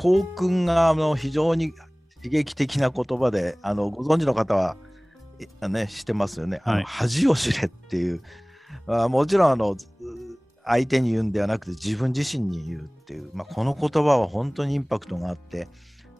校訓があの非常に刺激的な言葉であのご存知の方は、ね、知ってますよね、はい、恥を知れっていう。あもちろんあの相手に言うんではなくて自分自身に言うっていう、まあ、この言葉は本当にインパクトがあって、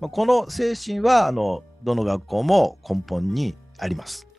まあ、この精神はあのどの学校も根本にあります。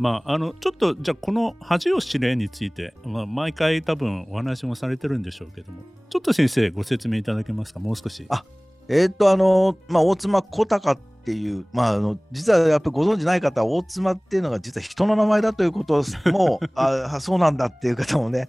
はいまあ、あのちょっとじゃあこの恥を知れについて、まあ、毎回多分お話もされてるんでしょうけどもちょっと先生ご説明いただけますか？もう少し。あえっ、ー、とあの、まあ、大妻小高っていう、まあ、あの実はやっぱりご存じない方は大妻っていうのが実は人の名前だということも あそうなんだっていう方もね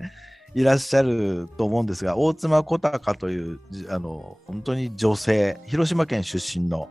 いらっしゃると思うんですが大妻小高というあの本当に女性広島県出身の、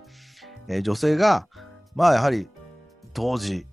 えー、女性がまあやはり当時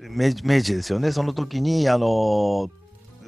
明治ですよねその時にあの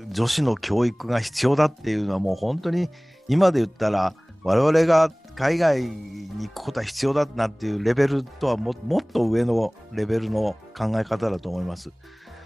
女子の教育が必要だっていうのはもう本当に今で言ったら我々が海外に行くことは必要だなっていうレベルとはもっと上のレベルの考え方だと思います。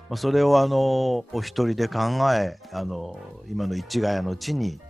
まそれをあのお一人で考えあの今の市ヶ谷の地に、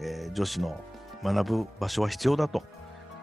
えー、女子の学ぶ場所は必要だと。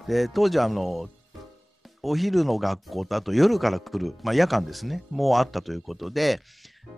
で当時あのお昼の学校とあと夜から来る、まあ、夜間ですね。もうあったということで。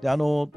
であの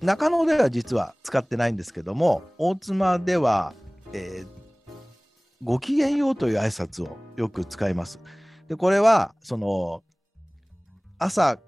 中野では実は使ってないんですけども大妻では、えー、ごきげんようという挨拶をよく使います。でこれはその朝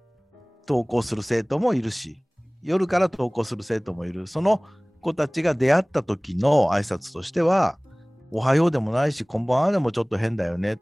登校する生徒もいるし夜から登校する生徒もいる。その子たちが出会った時の挨拶としては「おはよう」でもないし「こんばんは」でもちょっと変だよね。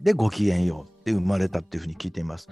でごきげんようって生まれたっていうふうに聞いています。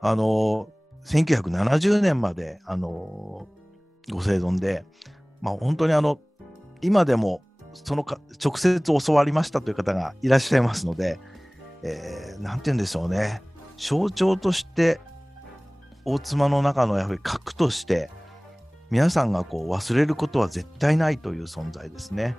あの1970年まであのご生存で、まあ、本当にあの今でもそのか直接教わりましたという方がいらっしゃいますので、えー、なんて言うんでしょうね象徴として大妻の中のやはり核として皆さんがこう忘れることは絶対ないという存在ですね。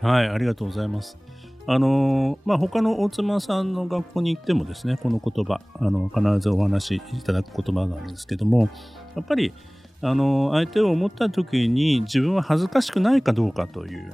はいありがとうございます。あのー、まあ、他の大妻さんの学校に行ってもですね、この言葉、あの、必ずお話しいただく言葉なんですけども、やっぱり、あの、相手を思った時に自分は恥ずかしくないかどうかという、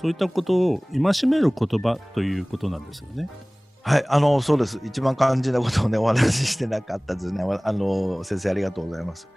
そういったことを戒める言葉ということなんですよね。はい、あの、そうです。一番肝心なことをね、お話ししてなかったですね。あの、先生ありがとうございます。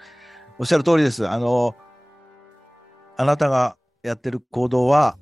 おっしゃる通りです。あの、あなたがやってる行動は、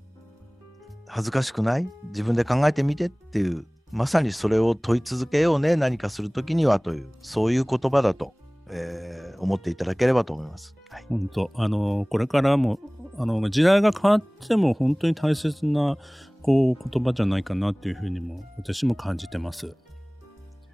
恥ずかしくない？自分で考えてみてっていうまさにそれを問い続けようね何かする時にはというそういう言葉だと、えー、思っていただければと思います。はい、本当あのこれからもあの時代が変わっても本当に大切なこう言葉じゃないかなというふうにも私も感じてます。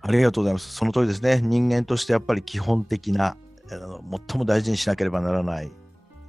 ありがとうございます。その通りですね。人間としてやっぱり基本的なあの最も大事にしなければならない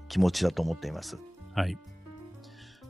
気持ちだと思っています。はい。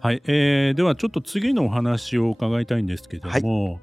はい、えー、ではちょっと次のお話を伺いたいんですけども、は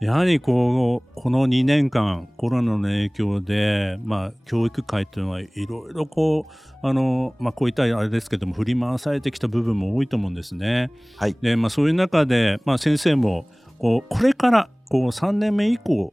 い、やはりこうこの2年間コロナの影響で、まあ、教育界というのはいろいろこうあの、まあ、こういったあれですけども振り回されてきた部分も多いと思うんですね。はい、でまあ、そういう中で、まあ、先生もこうこれからこう3年目以降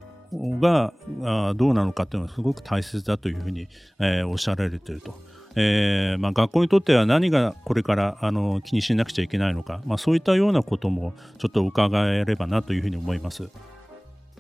があどうなのかというのはすごく大切だというふうに、えー、おっしゃられていると。えーまあ、学校にとっては何がこれからあの気にしなくちゃいけないのか、まあ、そういったようなこともちょっと伺えればなというふうに思います。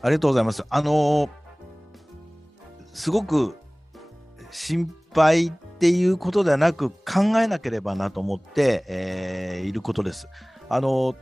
ありがとうございます。あのすごく心配っていうことではなく考えなければなと思って、えー、いることです。あの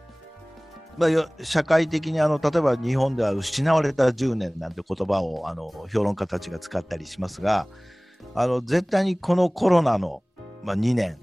まあ、社会的にあの例えば日本では失われた10年なんて言葉をあの評論家たちが使ったりしますが、あの絶対にこのコロナの、まあ、2年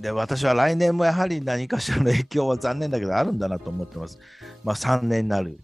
で私は来年もやはり何かしらの影響は残念だけどあるんだなと思ってます。まあ、3年になる。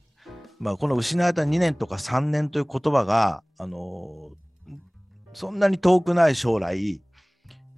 まあ、この失われた2年とか3年という言葉が、あのそんなに遠くない将来、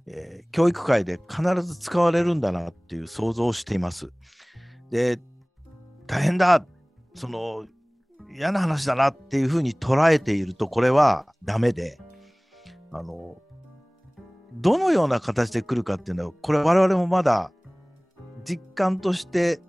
えー、教育界で必ず使われるんだなっていう想像をしています。で大変だその嫌な話だなっていうふうに捉えているとこれはダメであのどのような形で来るかっていうのはこれ我々もまだ実感として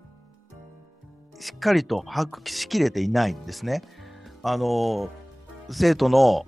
しっかりと把握しきれていないんですね。あの生徒の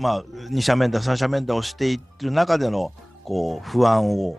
まあ、2者面談3者面談をしている中でのこう不安を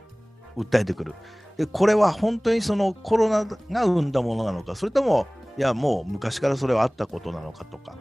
訴えてくるでこれは本当にそのコロナが生んだものなのかそれともいやもう昔からそれはあったことなのかとか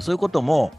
そういうことも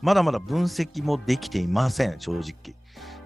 まだまだ分析もできていません正直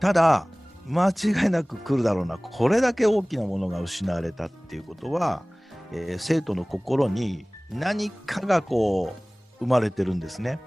ただ間違いなく来るだろうなこれだけ大きなものが失われたっていうことは、えー、生徒の心に何かがこう生まれてるんですね。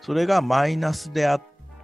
それがマイナスであ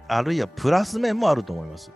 あるいはプラス面もあると思います。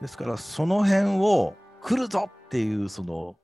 ですからその辺を来るぞっていうその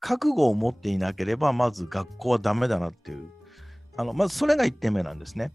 覚悟を持っていなければまず学校はダメだなっていうあのまずそれが1点目なんですね。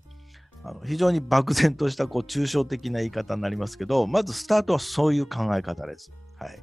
あの非常に漠然としたこう抽象的な言い方になりますけどまずスタートはそういう考え方です。はい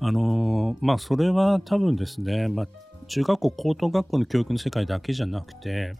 あのー、まあそれは多分ですね、まあ、中学校高等学校の教育の世界だけじゃなくて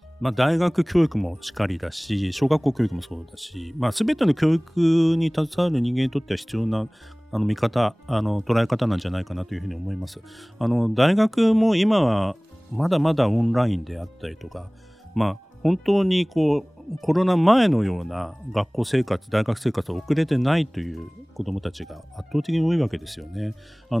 まあ、大学教育もしっかりだし、小学校教育もそうだし、まあ、全ての教育に携わる人間にとっては必要なあの見方、あの捉え方なんじゃないかなというふうに思います。あの大学も今はまだまだオンラインであったりとか、まあ、本当にこうコロナ前のような学校生活、大学生活を送れてないという子どもたちが圧倒的に多いわけですよね。あ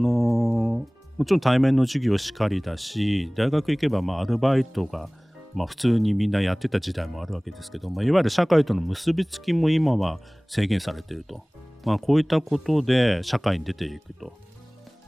のもちろん対面の授業しかりだし、大学行けばまアルバイトがまあ、普通にみんなやってた時代もあるわけですけど、まあ、いわゆる社会との結びつきも今は制限されていると、まあ、こういったことで社会に出ていくと、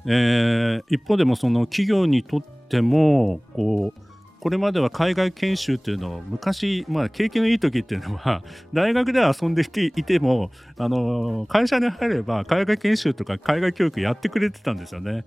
えー、一方でもその企業にとってもこうこれまでは海外研修というのを昔、まあ、景気のいい時っていうのは 大学で遊んでいてもあの会社に入れば海外研修とか海外教育やってくれてたんですよね。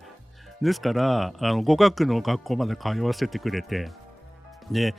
ですからあの語学の学校まで通わせてくれてね、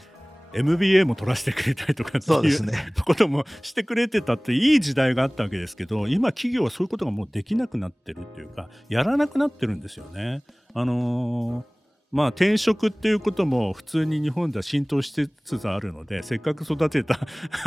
MBA も取らせてくれたりとかっていう、ね、こともしてくれてたっていい時代があったわけですけど今企業はそういうことがもうできなくなってるっていうかやらなくなってるんですよね。あのーまあ転職っていうことも普通に日本では浸透しつつあるのでせっかく育てた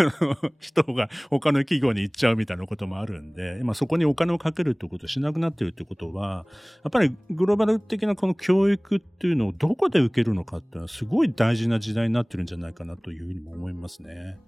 人が他の企業に行っちゃうみたいなこともあるんで今そこにお金をかけるってことをしなくなってるってことはやっぱりグローバル的なこの教育っていうのをどこで受けるのかっていうのはすごい大事な時代になってるんじゃないかなというふうにも思いますね。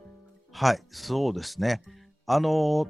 はいそうですね。あの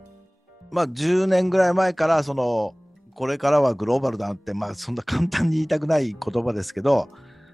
まあ10年ぐらい前からそのこれからはグローバルだって、まあ、そんな簡単に言いたくない言葉ですけど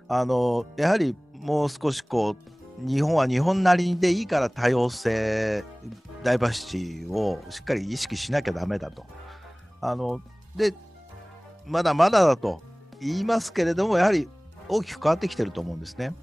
あのやはりもう少しこう日本は日本なりでいいから多様性ダイバーシティをしっかり意識しなきゃだめだと。あのでまだまだだと言いますけれどもやはり大きく変わってきてると思うんですね。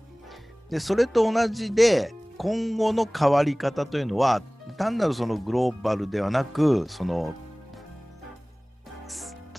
でそれと同じで今後の変わり方というのは単なるそのグローバルではなくその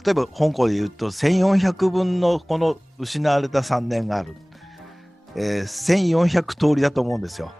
例えば香港で言うと1400分のこの失われた3年がある、えー、1400通りだと思うんですよ。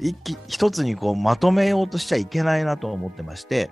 一気一つにこうまとめようとしちゃいけないなと思ってまして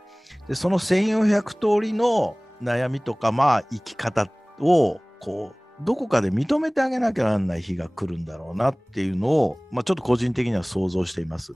でその1400通りの悩みとかまあ生き方をこうどこかで認めてあげなきゃならない日が来るんだろうなっていうのを、まあ、ちょっと個人的には想像しています。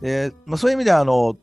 でまあ、そういう意味であの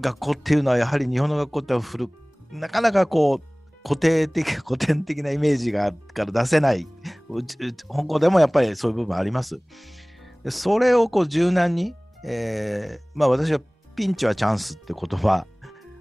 学校っていうのはやはり日本の学校って古なかなかこう固定的 古典的なイメージがから出せない香港でもやっぱりそういう部分あります。それをこう柔軟に、えー、まあ私はピンチはチャンスって言葉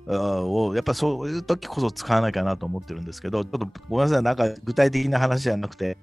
をやっぱそういう時こそ使わないかなと思ってるんですけどちょっとごめんなさいなんか具体的な話じゃなくて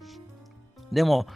でも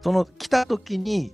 その来た時に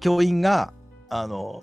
教員があの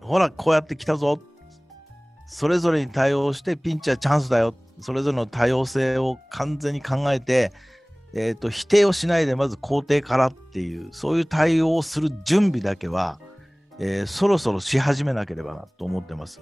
ほらこうやって来たぞそれぞれに対応してピンチはチャンスだよそれぞれの多様性を完全に考えて、えーと、否定をしないでまず肯定からっていうそういう対応をする準備だけは、えー、そろそろし始めなければなと思ってます。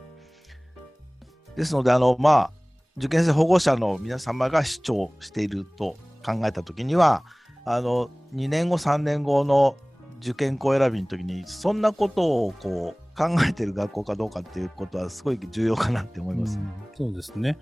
ですのであのまあ受験生保護者の皆様が主張していると考えた時にはあの2年後3年後の受験校選びの時にそんなことをこう考えてる学校かどうかっていうことはすごい重要かなって思います。うん、そうですね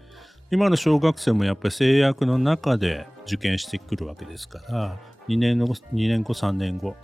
今の小学生もやっぱり制約の中で受験してくるわけですから2年の2年後3年後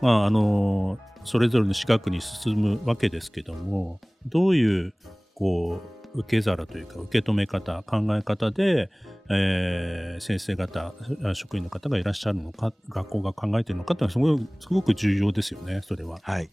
まああのそれぞれの資格に進むわけですけどもどういうこう受け皿というか受け止め方考え方で、えー、先生方職員の方がいらっしゃるのか学校が考えているのかというのはすごくすごく重要ですよねそれは。はい、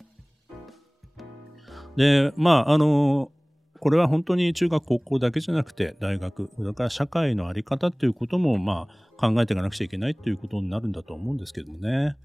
でまああのこれは本当に中学高校だけじゃなくて大学それから社会の在り方ということもまあ考えていかなくちゃいけないということになるんだと思うんですけどもね。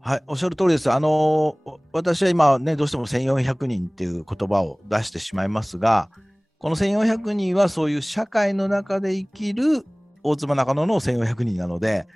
はい、おっしゃる通りです。あの私は今ね、どうしても1400人っていう言葉を出してしまいますが、この1400人はそういう社会の中で生きる大妻中野の1400人なので、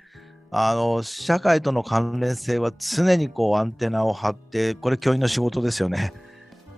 あの社会との関連性は常にこうアンテナを張って、これ教員の仕事ですよね。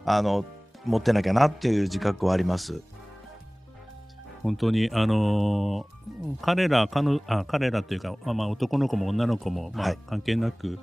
あの持ってなきゃなっていう自覚はあります。本当にあの彼ら彼あ彼らというか、まあ、男の子も女の子も、まあ、関係なく、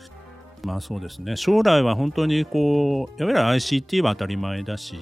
まあそうですね。将来は本当にこういわゆる ICT は当たり前だし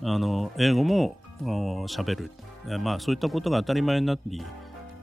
あの英語も喋る、まあ、そういったことが当たり前になり、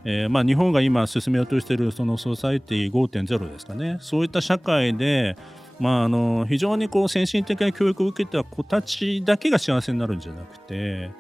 えーまあ、日本が今進めようとしているそのソサイティ5.0ですかね。そういった社会で、まあ、あの非常にこう先進的な教育を受けた子たちだけが幸せになるんじゃなくて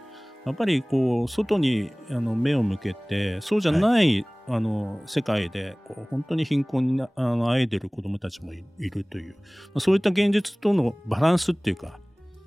やっぱりこう外にあの目を向けてそうじゃない、はい。あの世界でこう本当に貧困にあのあえてる子どもたちもいるという、まあ、そういった現実とのバランスっていうか、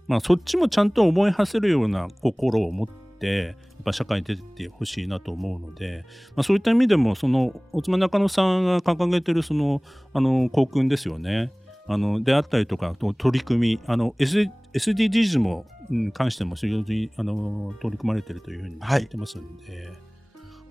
まあ、そっちもちゃんと思い馳せるような心を持ってやっぱ社会に出てってほしいなと思うので、まあ、そういった意味でもその大妻中野さんが掲げてるそのあの校訓ですよねあのであったりとか取り組みあの、SD、SDGs もに関しても非常にあの取り組まれているというふうに聞いてますので。はい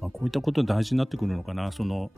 まあ、こういったこと大事になってくるのかなその、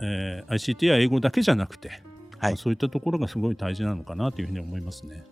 えー、ICT や英語だけじゃなくて、はいまあ、そういったところがすごい大事なのかなというふうに思いますね。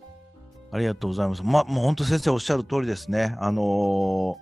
ありがとうございます。まあ、もう本当先生おっしゃる通りですね。あのー、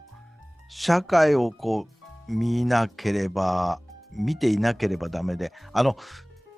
社会をこう見なければ見ていなければダメで、あの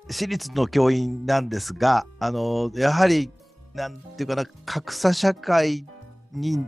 私立の教員なんですが、あの、やはりなんていうかな格差社会に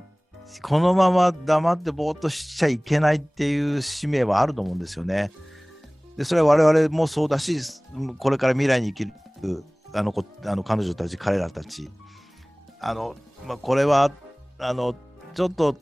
このまま黙ってぼーっとしちゃいけないっていう使命はあると思うんですよね。でそれは我々もそうだしこれから未来に生きるあの子あの彼女たち彼らたちあの、まあ、これはあのちょっと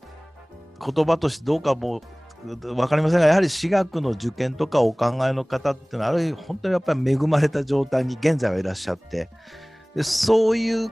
言葉としてどうかも分かりませんがやはり私学の受験とかお考えの方っていうのはある意味本当にやっぱり恵まれた状態に現在はいらっしゃってでそういう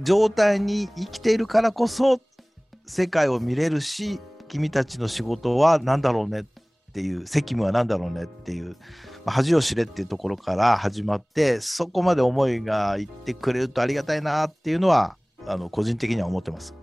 状態に生きているからこそ世界を見れるし君たちの仕事は何だろうねっていう責務は何だろうねっていう、まあ、恥を知れっていうところから始まってそこまで思いがいってくれるとありがたいなっていうのはあの個人的には思ってます。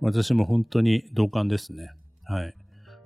私も本当に同感ですね。はい。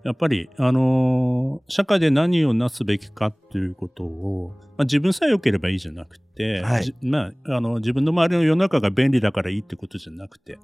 やっぱり、あのー、社会で何をなすべきかということを、まあ、自分さえ良ければいいじゃなくて、はい、まあ、あの自分の周りの世の中が便利だからいいってことじゃなくて、やっ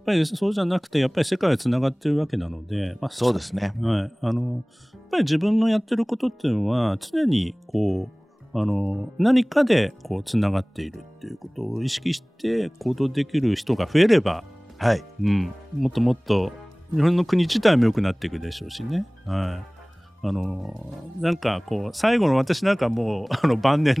ぱりそうじゃなくて、やっぱり世界はつながってるわけなので、まあ、そうですね。はい。あの、やっぱり自分のやってることっていうのは、常にこう、あの何かでこうつながっているっていうことを意識して行動できる人が増えれば、はいうん、もっともっと日本の国自体も良くなっていくでしょうしね。はい。あのなんかこう最後の私なんかもうあの晩年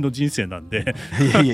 の人生なんで。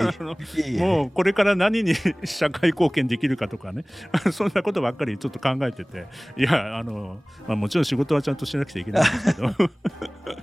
もうこれから何に社会貢献できるかとかね。そんなことばっかりちょっと考えてて。いやあの、まあ、もちろん仕事はちゃんとしなくちゃいけないんですけど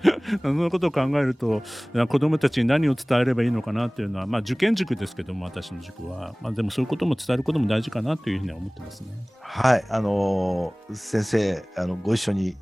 そのことを考えると子どもたちに何を伝えればいいのかなというのは、まあ、受験塾ですけども私の塾は、まあ、でもそういうことも伝えることも大事かなというふうには思ってますね。はいあの先生あのご一緒に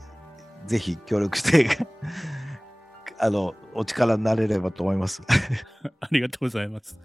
ぜひ協力してあの、お力になれればと思います。ありがとうございます。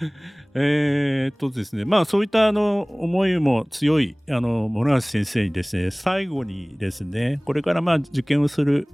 えっとですね、まあそういったあの思いも強いあの諸橋先生にですね、最後にですね、これからまあ受験をする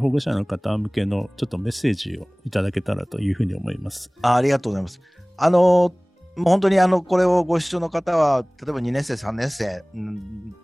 保護者の方向けのちょっとメッセージをいただけたらというふうに思います。あありがとうございます。あのもう本当にあのこれをご視聴の方は、例えば2年生、3年生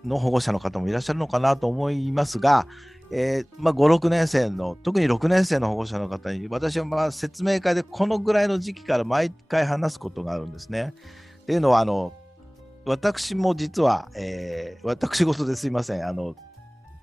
の保護者の方もいらっしゃるのかなと思いますが、えーまあ、5、6年生の、特に6年生の保護者の方に、私はまあ説明会でこのぐらいの時期から毎回話すことがあるんですね。っていうのは、あの私も実は、えー、私事ですいませんあの、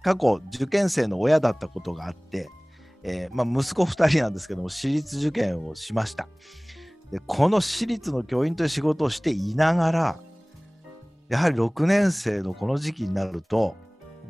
過去、受験生の親だったことがあって、えーまあ、息子2人なんですけども、私立受験をしました。でこの私立の教員という仕事をしていながら、やはり6年生のこの時期になると、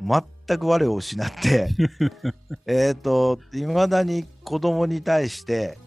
全く我を失って えっといまだに子供に対して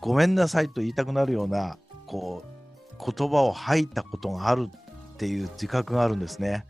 ごめんなさいと言いたくなるようなこう言葉を吐いたことがあるっていう自覚があるんですね。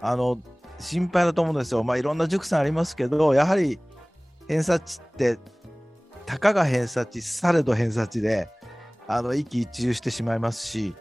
あの心配だと思うんですよ。まあいろんな塾さんありますけどやはり偏差値ってたかが偏差値されど偏差値であの一喜一憂してしまいますし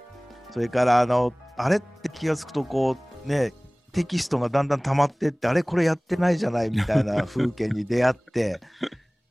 それからあのあれって気が付くとこうねテキストがだんだん溜まってってあれこれやってないじゃないみたいな 風景に出会って。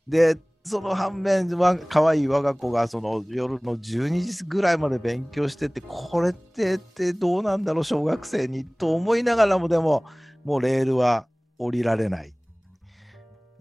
でその反面は可愛い我が子がその夜の12時ぐらいまで勉強しててこれってってどうなんだろう小学生にと思いながらもでももうレールは降りられない。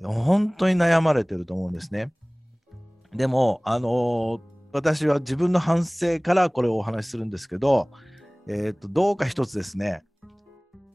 本当に悩まれてると思うんですね。でもあのー、私は自分の反省からこれをお話しするんですけど、えーとどうか一つですね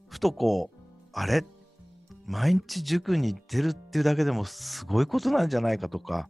ふとこうあれ？毎日塾に行ってるっていうだけでもすごいことなんじゃないかとか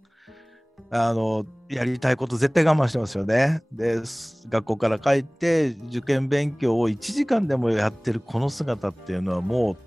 あのやりたいこと絶対我慢してますよね。で学校から帰って受験勉強を1時間でもやってるこの姿っていうのはもう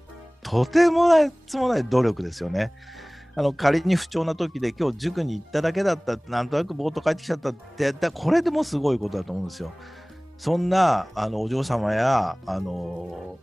とてもないつもない努力ですよね。あの仮に不調な時で今日塾に行っただけだったなんとなくぼーっと帰ってきちゃったってやったらこれでもすごいことだと思うんですよ。そんなあのお嬢様やあの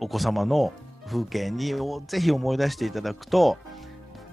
お子様の風景にぜひ思い出していただくと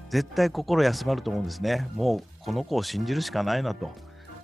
絶対心休まると思うんですね。もうこの子を信じるしかないなと。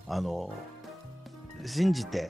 あの信じて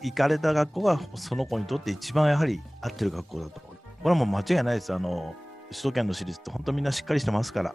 行かれた学校がその子にとって一番やはり合ってる学校だと。これはもう間違いないです。あの首都圏の私立って本当みんなしっかりしてますから。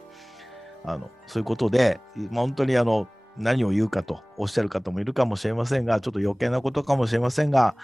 あのそういうことで、まあ、本当にあの何を言うかとおっしゃる方もいるかもしれませんが、ちょっと余計なことかもしれませんが、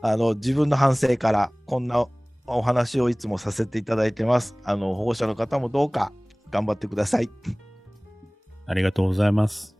あの自分の反省からこんなお話をいつもさせていただいてます。あの保護者の方もどうか頑張ってください。ありがとうございます。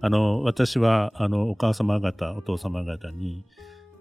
あの私はあのお母様方、お父様方に、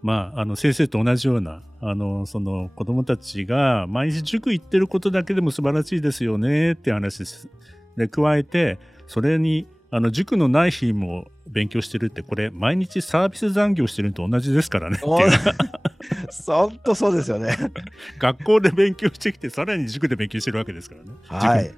まあ、あの先生と同じようなあのその子供たちが毎日塾行ってることだけでも素晴らしいですよねって話です。で加えてそれにあの塾のない日も勉強してるって、これ、毎日サービス残業してるのと同じですからね。本当そうですよね。学校で勉強してきて、さらに塾で勉強してるわけですからね。はい。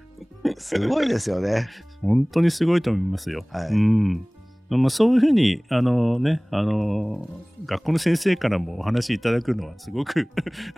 すごいですよね。本当にすごいと思いますよ。はい、うん。まあ、そういうふうに、あのね、あの、学校の先生からもお話いただくのはすごく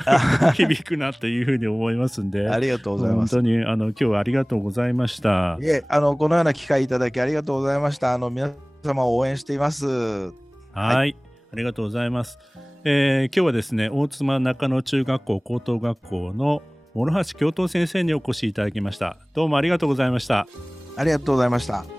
響くなというふうに思いますんで、ありがとうございます。本当に、あの、今日はありがとうございました。いえ、あの、このような機会いただきありがとうございました。あの、皆様を応援しています。はいはい、ありがとうございます。えー、今日はですね、大妻中野中学校高等学校の諸橋教頭先生にお越しいただきました。どうもありがとうございました。ありがとうございました。